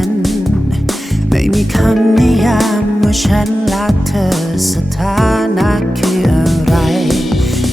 นำนิยามว่าฉันรักเธอสถานะคืออะไร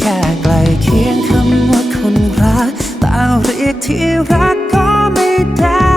แค่ใกลเคียงคำว่าคนรักแต่เรียกที่รักก็ไม่ได้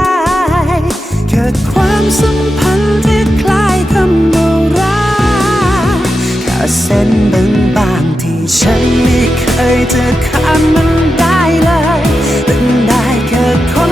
แค่ความสัมพันธ์ที่คล้ายคำว่ารักแค่เส้นบางๆที่ฉันไม่เคยจะข้ามมันได้เลยเป็นได้แค่คน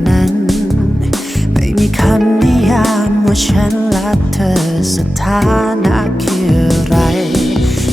มีคำนิยามว่าฉันรักเธอสถานะคืออะไร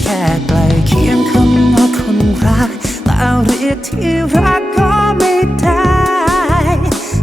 แค่ใกลเคียงคำว่าคนรักแต่เรียกที่รักก็ไม่ได้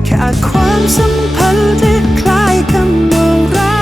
แค่ความสัมพันธ์ที่คล้ายคำว่ารั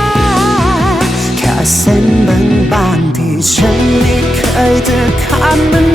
กแค่เส้นบางๆที่ฉันไม่เคยจะข้ามมัน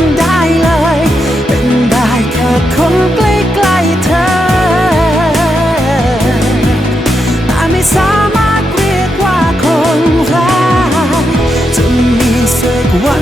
สั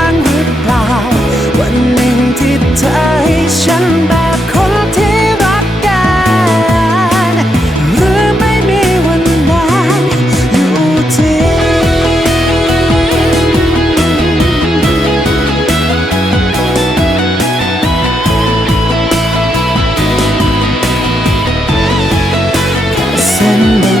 ก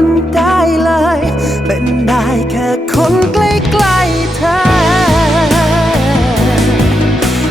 ข้ามมันได้เลย เป็นได้แค่คนใกล้ๆเธอ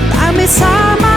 แต่ไม่สามารถ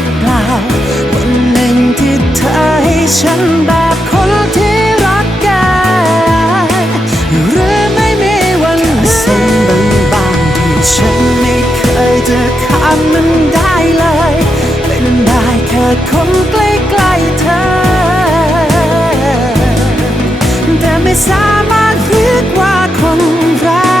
สามารถเรียกว่าคนรั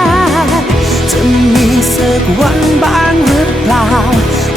กจะมีสักวันบ้างหรือเปล่า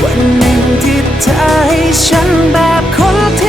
วันหนึ่งที่เธอให้ฉันแบบคนที่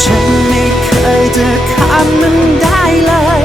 ฉันไม่เคยจะข้ามมันได้เลย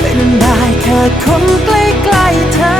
เป็นได้แค่คนใกล้ๆเธอ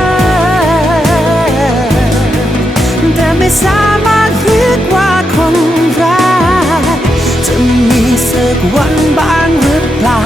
แต่ไม่สามารถเรียกว่าคนรักจะมีสักวันบ้างหรือเปล่า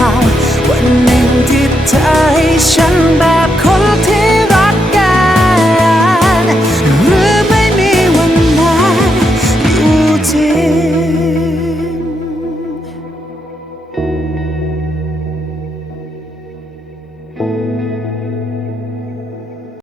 วันหนึ่งที่เธอให้ฉัน